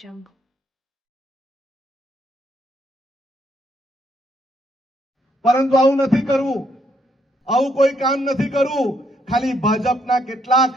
જંગ પરંતુ આવું નથી કરવું. આવું કોઈ કામ નથી કરવું. ખાલી ભાજપના કેટલાક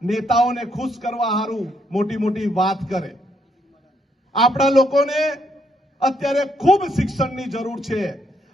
નેતાઓને ખુશ કરવા હારું મોટી મોટી વાત કરે. આપણા લોકોને અત્યારે ખૂબ શિક્ષણની જરૂર છે.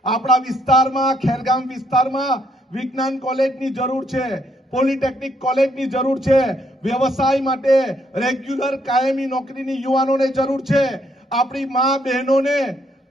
આપણા વિસ્તારમાં, ખેરગામ વિસ્તારમાં વિજ્ઞાન કોલેજની જરૂર છે. પોલિટેકનિક કોલેજની જરૂર છે. વ્યવસાય માટે રેગ્યુલર કાયમી નોકરીની યુવાનોને જરૂર છે. આપણી મા બહેનોને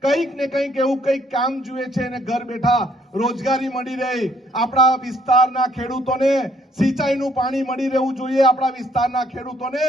કંઈક ને કંઈક એવું કંઈક કામ જુએ છે અને ઘર બેઠા રોજગારી મળી રહે. આપણા વિસ્તારના ખેડૂતોને સિંચાઈનું પાણી મળી રહેવું જોઈએ. આપણા વિસ્તારના ખેડૂતોને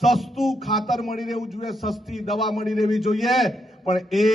સસ્તું ખાતર મળી રહેવું જોઈએ, સસ્તી દવા મળી રહેવી જોઈએ. પણ એ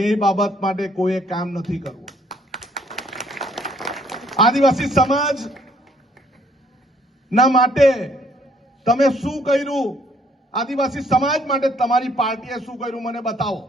એ બાબત માટે કોઈએ કામ નથી કરવું. આદિવાસી સમાજ ના માટે તમે શું કર્યું? આદિવાસી સમાજ માટે તમારી પાર્ટીએ શું કર્યું મને બતાવો.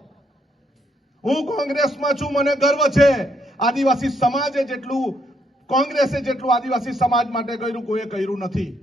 હું કોંગ્રેસમાં છું, મને ગર્વ છે. આદિવાસી સમાજે જેટલું, કોંગ્રેસે જેટલું આદિવાસી સમાજ માટે કર્યું, કોઈએ કર્યું નથી.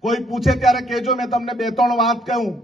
કોઈ પૂછે ત્યારે કેજો મેં તમને બે ત્રણ વાત કહું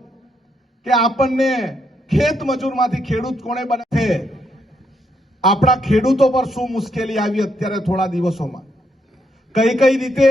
કે આપણને ખેત મજૂરમાંથી ખેડૂત કોણે બને છે? આપણા ખેડૂતો પર શું મુશ્કેલી આવી અત્યારે થોડા દિવસોમાં? કઈ કઈ રીતે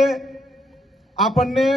આપણને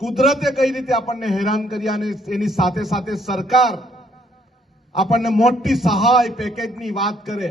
કુદરતે કઈ રીતે આપણને હેરાન કર્યા અને એની સાથે સાથે સરકાર આપણને મોટી સહાય પેકેજની વાત કરે,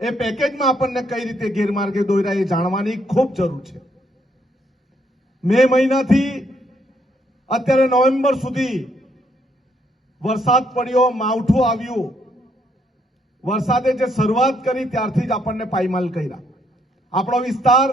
એ પેકેજમાં આપણને કઈ રીતે ગેરમાર્ગે દોર્યા એ જાણવાની ખૂબ જરૂર છે. મે મહિનાથી અત્યારે નવેમ્બર સુધી વરસાદ પડ્યો, માવઠું આવ્યું. વરસાદે જે શરૂઆત કરી ત્યારથી જ આપણને પાયમાલ કર્યા. આપણો વિસ્તાર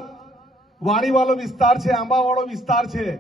વાડીવાળો વિસ્તાર છે, આંબાવાળો વિસ્તાર છે.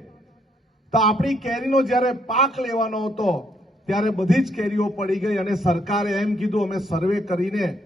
તો આપણી કેરીનો જ્યારે પાક લેવાનો હતો, ત્યારે બધી જ કેરીઓ પડી ગઈ અને સરકારે એમ કીધું, અમે સર્વે કરીને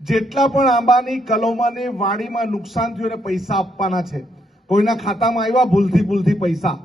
જેટલા પણ આંબાની, કલોમાંની વાડીમાં નુકસાન થયું એને પૈસા આપવાના છે. કોઈના ખાતામાં આવ્યા ભૂલથી ભૂલથી પૈસા.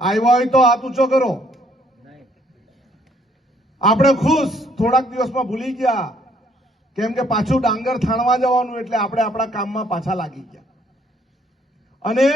આવ્યા હોય તો હાથ ઊંચો કરો. આપણે ખુશ. થોડાક દિવસમાં ભૂલી ગયા. કેમ કે પાછું ડાંગર થાણવા જવાનું એટલે આપણે આપણા કામમાં પાછા લાગી ગયા. અને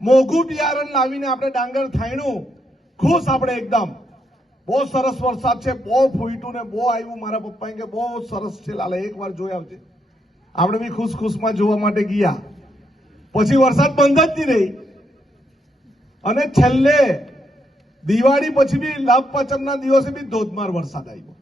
મોઘું બિયારણ લાવીને આપણે ડાંગર થાયણું, ખુશ આપણે એકદમ. બહુ સરસ વરસાદ છે, બહુ ફૂટ્યું ને બહુ આવ્યું. મારા પપ્પાએ કે બહુ સરસ છે, લાલે, એક વાર જોઈ આવજે. આપણે બી ખુશ ખુશમાં જોવા માટે ગયા. પછી વરસાદ બંધ જ નહીં રહી. અને છેલ્લે દિવાળી પછી બી લાભ પાંચમના દિવસે બી ધોધમાર વરસાદ આવ્યો.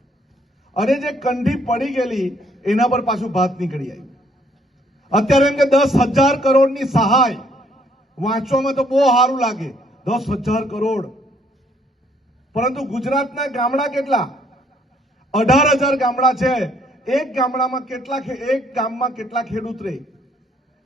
અને જે કંઠી પડી ગયેલી, એના પર પાછું ભાત નીકળી આવ્યું. અત્યારે એમ કે દસ હજાર કરોડની સહાય. વાંચવામાં તો બહુ સારું લાગે. દસ હજાર કરોડ. પરંતુ ગુજરાતના ગામડા કેટલા? અઢાર હજાર ગામડા છે. એક ગામડામાં કેટલા એક ગામમાં કેટલા ખેડૂત રહે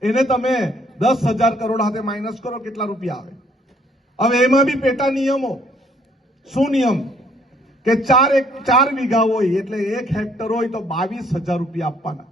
એને તમે દસ હજાર કરોડ હાથે માઇનસ કરો, કેટલા રૂપિયા આવે? હવે એમાં બી પેટા નિયમો. શું નિયમ? કે ચાર એક, ચાર વીઘા હોય, એટલે એક હેક્ટર હોય તો બાવીસ હજાર રૂપિયા આપવાના.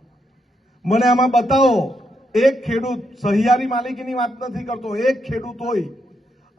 મને આમાં બતાવો, એક ખેડૂત સહિયારી માલિકીની વાત નથી કરતો, એક ખેડૂત હોય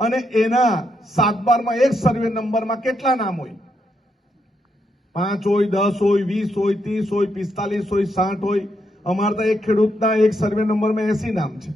અને એના સાત બારમાં એક સર્વે નંબરમાં કેટલા નામ હોય? પાંચ હોય, દસ હોય, વીસ હોય, ત્રીસ હોય, પિસ્તાલીસ હોય, સાઠ હોય. અમારે તો એક ખેડૂતના એક સર્વે નંબરમાં એસી નામ છે.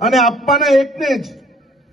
અને આપવાના એકને જ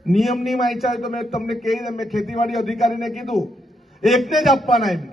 નિયમની હોય તો મેં તમને કહી મેં ખેતીવાડી અધિકારીને કીધું. એકને જ આપવાના એમ કે.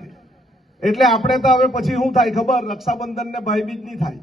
એટલે આપણે તો હવે પછી શું થાય ખબર? રક્ષાબંધન ને ભાઈબીજ નહીં થાય.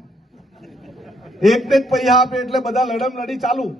એક જ પૈસા આપે એટલે બધા લડમ લડી ચાલુ.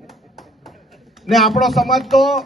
ને આપણો સમાજ તો,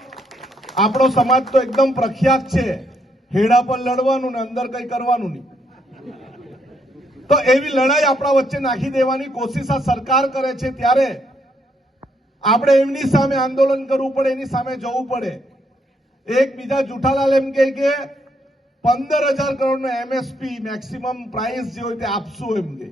આપણો સમાજ તો એકદમ પ્રખ્યાત છે. હેડા પર લડવાનું ને અંદર કઈ કરવાનું નહીં. તો એવી લડાઈ આપણા વચ્ચે નાખી દેવાની કોશિશ આ સરકાર કરે છે ત્યારે. આપણે એમની સામે આંદોલન કરવું પડે, એની સામે જવું પડે. એક બીજા જુઠાલાલ એમ કે પંદર હજાર કરોડનો એમએસપી મેક્સિમમ પ્રાઇસ જે હોય તે આપશું એમ કે.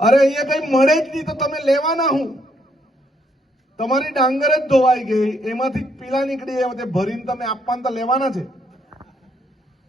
અરે અહીંયા કઈ મળે જ નહીં તો તમે લેવાના હું? તમારી ડાંગર જ ધોવાઈ ગઈ, એમાંથી પીલા નીકળી ગયા, તે ભરીને તમે આપવાના તો લેવાના છે.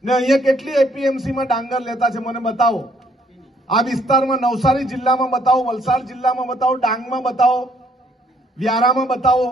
ને અહીંયા કેટલી એપીએમસી માં ડાંગર લેતા છે મને બતાવો. આ વિસ્તારમાં નવસારી જિલ્લામાં બતાવો, વલસાડ જિલ્લામાં બતાવો, ડાંગમાં બતાવો, વ્યારામાં બતાવો.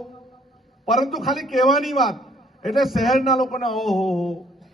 પરંતુ ખાલી કહેવાની વાત, એટલે શહેરના લોકોને ઓહો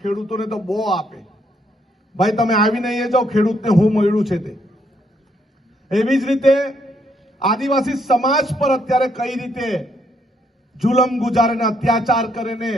ખેડૂતોને તો બહુ આપે. ભાઈ, તમે આવીને અહીંયા જાઓ, ખેડૂતને હું મળ્યું છે તે. એવી જ રીતે આદિવાસી સમાજ પર અત્યારે કઈ રીતે જુલમ ગુજારેને અત્યાચાર કરે ને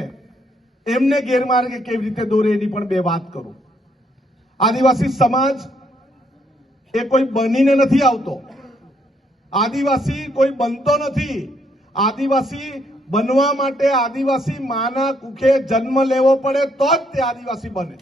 એમને ગેરમાર્ગે કેવી રીતે દોરે એની પણ બે વાત કરું. આદિવાસી સમાજ એ કોઈ બનીને નથી આવતો. આદિવાસી કોઈ બનતો નથી. આદિવાસી બનવા માટે આદિવાસી માના કુખે જન્મ લેવો પડે તો જ તે આદિવાસી બને.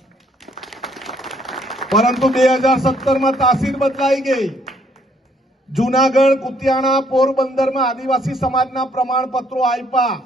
પરંતુ બે હજાર સત્તરમાં તાસીર બદલાઈ ગઈ. જુનાગઢ, કુતિયાણા પોરબંદરમાં આદિવાસી સમાજના પ્રમાણપત્રો આપ્યા.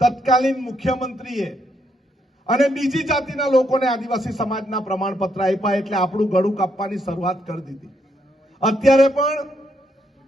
તત્કાલીન મુખ્યમંત્રીએ. અને બીજી જાતિના લોકોને આદિવાસી સમાજના પ્રમાણપત્ર આપ્યા એટલે આપણું ગળું કાપવાની શરૂઆત કરી દીધી. અત્યારે પણ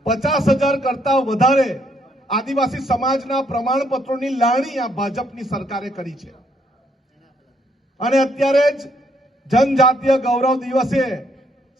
પચાસ હજાર કરતા વધારે આદિવાસી સમાજના પ્રમાણપત્રોની લાણી આ ભાજપની સરકારે કરી છે. અને અત્યારે જ જનજાતીય ગૌરવ દિવસે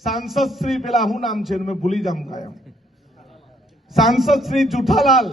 સાંસદ શ્રી, પેલા શું નામ છે મેં ભૂલી જામ કાયમ સાંસદ શ્રી જુઠાલાલ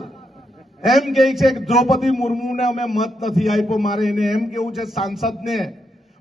એમ કહે છે કે દ્રૌપદી મુર્મુને અમે મત નથી આપ્યો, મારે એને એમ કેવું છે, સાંસદને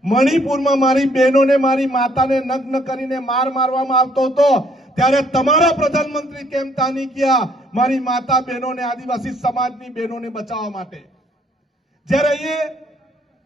મણિપુરમાં મારી બહેનોને, મારી માતાને નગ્ન કરીને માર મારવામાં આવતો હતો. ત્યારે તમારા પ્રધાનમંત્રી કેમ તાની ગયા? મારી માતા બહેનોને, આદિવાસી સમાજની બહેનોને બચાવવા માટે. જ્યારે એ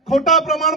ખોટા પ્રમાણ